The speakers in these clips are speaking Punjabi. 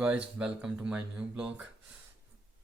Guys welcome to my new blog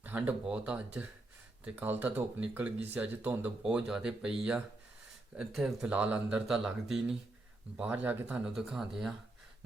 ਠੰਡ ਬਹੁਤ ਆ ਅੱਜ ਤੇ ਕੱਲ ਤਾਂ ਧੁੱਪ ਨਿਕਲ ਗਈ ਸੀ, ਅੱਜ ਧੁੰਦ ਬਹੁਤ ਜ਼ਿਆਦਾ ਪਈ ਆ। ਇੱਥੇ ਫਿਲਹਾਲ ਅੰਦਰ ਤਾਂ ਲੱਗਦੀ ਨਹੀਂ ਬਾਹਰ ਜਾ ਕੇ ਤੁਹਾਨੂੰ ਦਿਖਾਉਂਦੇ ਆ।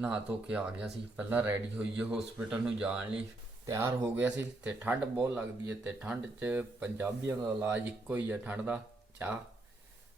ਨਹਾ ਧੋ ਕੇ ਆ ਗਿਆ ਸੀ। ਪਹਿਲਾਂ ਰੈਡੀ ਹੋਈਏ ਹਸਪੀਟਲ ਨੂੰ ਜਾਣ ਲਈ। ਤਿਆਰ ਹੋ ਗਿਆ ਸੀ ਤੇ ਠੰਡ ਬਹੁਤ ਲੱਗਦੀ ਹੈ ਤੇ ਠੰਡ 'ਚ ਪੰਜਾਬੀਆਂ ਦਾ ਇਲਾਜ ਇੱਕੋ ਹੀ ਹੈ ਠੰਡ ਦਾ। ਚਾਹ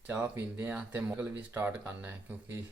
ਚਾਹ ਪੀਂਦੇ ਆ ਤੇ ਮੁਕਲ ਵੀ ਸਟਾਰਟ ਕਰਨਾ ਹੈ ਕਿਉਂਕਿ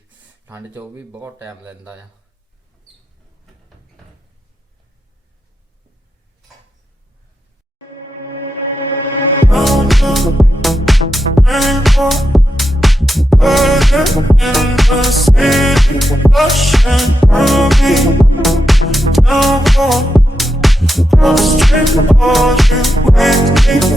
ਠੰਡ 'ਚ ਉਹ ਵੀ ਬਹੁਤ ਟਾਈਮ ਲੈਂਦਾ ਆ।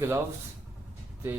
ਗਲਵਸ ਤੇ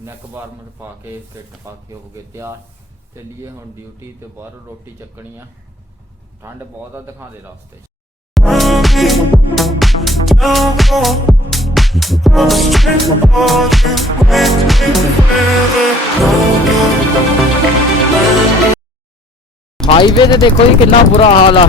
ਨੈਕ ਵਾਰਮਰ ਪਾ ਕੇ ਕਿੱਟ ਪਾ ਕੇ ਹੋ ਗਏ ਤਿਆਰ। ਚੱਲੀਏ ਹੁਣ ਡਿਊਟੀ ਤੇ ਬਾਹਰੋਂ ਰੋਟੀ ਚੱਕਣੀ ਆ। ਠੰਡ ਬਹੁਤ ਆ ਦਿਖਾਉਂਦੇ ਰਸਤੇ 'ਚ। ਹਾਈਵੇ ਤੇ ਦੇਖੋ ਜੀ ਕਿੰਨਾ ਬੁਰਾ ਹਾਲ ਆ।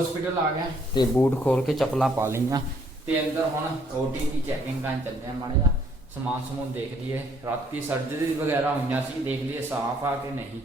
ਹਸਪੀਟਲ ਆ ਗਿਆ। ਤੇ ਬੂਟ ਖੋਲ ਕੇ ਚੱਪਲਾਂ ਪਾ ਲਈਆਂ। ਤੇ ਅੰਦਰ ਹੁਣ ਓਟੀ ਦੀ ਚੈਕਿੰਗ ਕਰਨ ਚੱਲੇ ਆ ਮਾੜਾ ਜਿਹਾ। ਸਮਾਨ ਸਮੂਨ ਦੇਖ ਲਈਏ। ਰਾਤੀ ਸਰਜਰੀ ਵਗੈਰਾ ਹੋਈਆਂ ਸੀ ਦੇਖ ਲਈਏ ਸਾਫ਼ ਆ ਕਿ ਨਹੀਂ।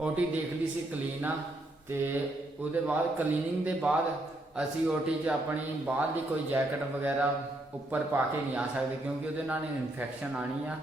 ਓਟੀ ਦੇਖ ਲਈ ਸੀ ਕਲੀਨ ਆ। ਤੇ ਉਹਦੇ ਬਾਅਦ ਕਲੀਨਿੰਗ ਦੇ ਬਾਅਦ ਅਸੀਂ ਓਟੀ 'ਚ ਆਪਣੀ ਬਾਹਰ ਦੀ ਕੋਈ ਜੈਕਟ ਵਗੈਰਾ ਉੱਪਰ ਪਾ ਕੇ ਨਹੀਂ ਆ ਸਕਦੇ ਕਿਉਂਕਿ ਉਹਦੇ ਨਾਲ ਇਨਫੈਕਸ਼ਨ ਆਣੀ ਆ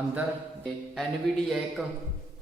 ਅੰਦਰ ਤੇ ਐਨਵੀਡੀ ਹੈ ਇੱਕ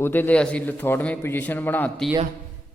ਉਹਦੇ ਲਈ ਅਸੀਂ ਲਿਥੋਡਮੀ ਪੋਜੀਸ਼ਨ ਬਣਾਤੀ ਆ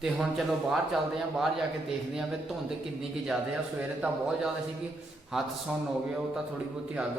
ਤੇ ਹੁਣ ਚਲੋ ਬਾਹਰ ਚੱਲਦੇ ਆ ਬਾਹਰ ਜਾ ਕੇ ਦੇਖਦੇ ਆ ਵੀ ਧੁੰਦ ਕਿੰਨੀ ਕੀ ਜ਼ਿਆਦਾ ਆ। ਸਵੇਰੇ ਤਾਂ ਬਹੁਤ ਜ਼ਿਆਦਾ ਸੀਗੀ ਹੱਥ ਸੁੰਨ ਹੋ ਗਿਆ ਉਹ ਤਾਂ ਥੋੜੀ ਬਹੁਤੀ ਅੱਗ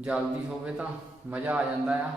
ਜਲਦੀ ਹੋਵੇ ਤਾਂ ਮਜ਼ਾ ਆ ਜਾਂਦਾ ਆ।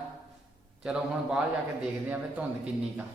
ਚਲੋ ਹੁਣ ਬਾਹਰ ਜਾ ਕੇ ਦੇਖਦੇ ਆ ਵੀ ਧੁੰਦ ਕਿੰਨੀ ਕਾ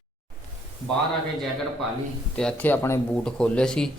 ਬਾਹਰ ਆ ਕੇ ਜੈਕਟ ਪਾ ਲਈ। ਤੇ ਇੱਥੇ ਆਪਣੇ ਬੂਟ ਖੋਲੇ ਸੀ।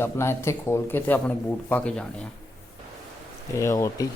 ਚੱਪਲਾਂ ਇੱਥੇ ਖੋਲ ਕੇ ਤੇ ਆਪਣੇ ਬੂਟ ਪਾ ਕੇ ਜਾਣੇ ਆ। ਇਹ ਓਟੀ।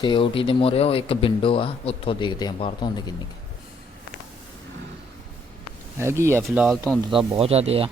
ਤੇ ਓਟੀ ਦੇ ਮੋਰੇ ਉਹ ਇੱਕ ਵਿੰਡੋ ਆ ਉੱਥੋਂ ਦੇਖਦੇ ਆ ਬਾਹਰ ਧੁੰਦ ਕਿੰਨੀ ਕੁ। ਹੈਗੀ ਆ ਫਿਲਹਾਲ ਧੁੰਦ ਤਾਂ ਬਹੁਤ ਜ਼ਿਆਦਾ ਆ।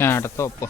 ਘੈਂਟ ਧੁੱਪ।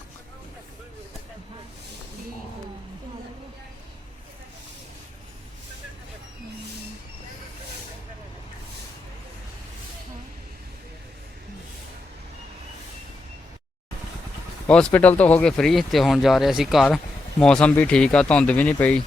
ਹਸਪੀਟਲ ਤੋਂ ਹੋ ਗਏ ਫ੍ਰੀ ਤੇ ਹੁਣ ਜਾ ਰਹੇ ਅਸੀਂ ਘਰ। ਮੌਸਮ ਵੀ ਠੀਕ ਆ, ਧੁੰਦ ਵੀ ਨਹੀਂ ਪਈ।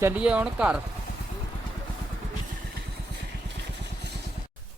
ਚੱਲੀਏ ਹੁਣ ਘਰ।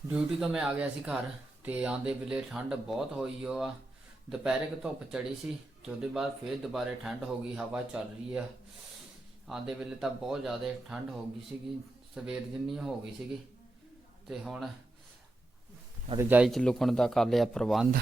ਡਿਊਟੀ ਤੋਂ ਮੈਂ ਆ ਗਿਆ ਸੀ ਘਰ ਤੇ ਆਂਦੇ ਵੇਲੇ ਠੰਡ ਬਹੁਤ ਹੋਈ ਓ ਆ। ਦੁਪਹਿਰੇ ਕਿ ਧੁੱਪ ਚੜੀ ਸੀ ਤੇ ਉਹਦੇ ਬਾਅਦ ਫੇਰ ਦੁਬਾਰੇ ਠੰਡ ਹੋ ਗਈ, ਹਵਾ ਚੱਲ ਰਹੀ ਆ। ਆਂਦੇ ਵੇਲੇ ਤਾਂ ਬਹੁਤ ਜ਼ਿਆਦਾ ਠੰਡ ਹੋ ਗਈ ਸੀਗੀ, ਸਵੇਰ ਜਿੰਨੀ ਹੋ ਗਈ ਸੀਗੀ। ਤੇ ਹੁਣ ਰਜਾਈ ਚ ਲੁਕਣ ਦਾ ਕਰ ਲਿਆ ਪ੍ਰਬੰਧ।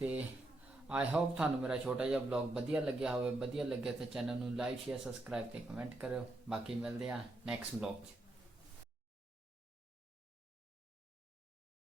ਤੇ ਆਈ ਹੋਪ ਤੁਹਾਨੂੰ ਮੇਰਾ ਛੋਟਾ ਜਿਹਾ ਵਲੌਗ ਵਧੀਆ ਲੱਗਿਆ ਹੋਵੇ, ਵਧੀਆ ਲੱਗਿਆ ਤਾਂ ਚੈਨਲ ਨੂੰ ਲਾਈਕ ਸ਼ੇਅਰ ਸਬਸਕ੍ਰਾਈਬ ਤੇ ਕਮੈਂਟ ਕਰਿਓ। ਬਾਕੀ ਮਿਲਦੇ ਆ ਨੈਕਸਟ ਵਲੌਗ 'ਚ।